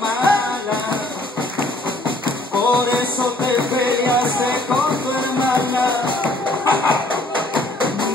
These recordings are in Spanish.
mala, por eso te peleaste con tu hermana.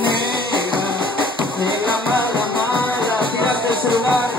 Negra, negra mala, mala, tiraste el celular,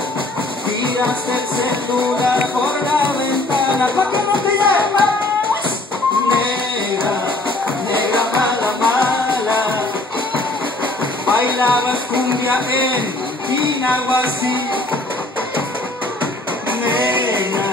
tiraste el celular por la ventana. ¿Para qué no te llamas? Negra, negra mala, mala, bailabas cumbia en Inaguasí nena,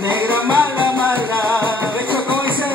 negra mala mala, de hecho como dice,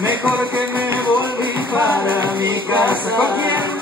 mejor que me volví para mi casa. ¿Con quién?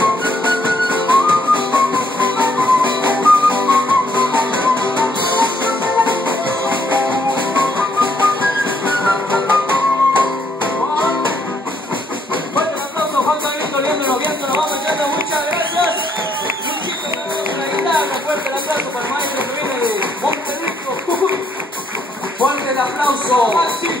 aplauso.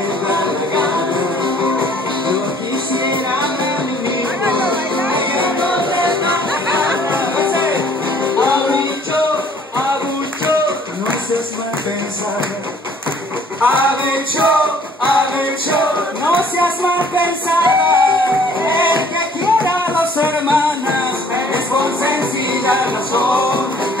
Avecho, Avecho, no seas mal pensada, el que quiera a los hermanas es con sencilla razón.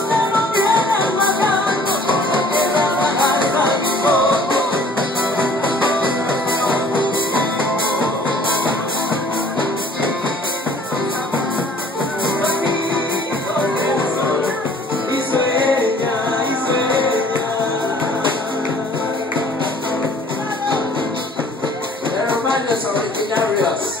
areas.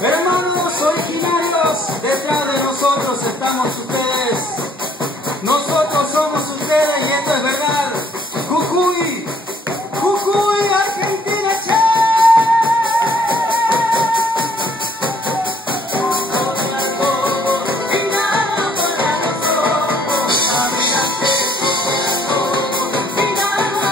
Hermanos originarios, detrás de nosotros estamos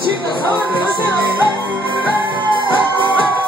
chicos, ahora delante de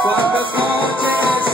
Cuántos coches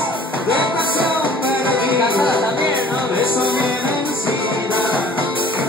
de pasión perdida, también, ¿no? De eso viene encima.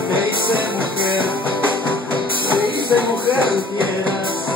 Te hice mujer, te hice mujer, de quieras.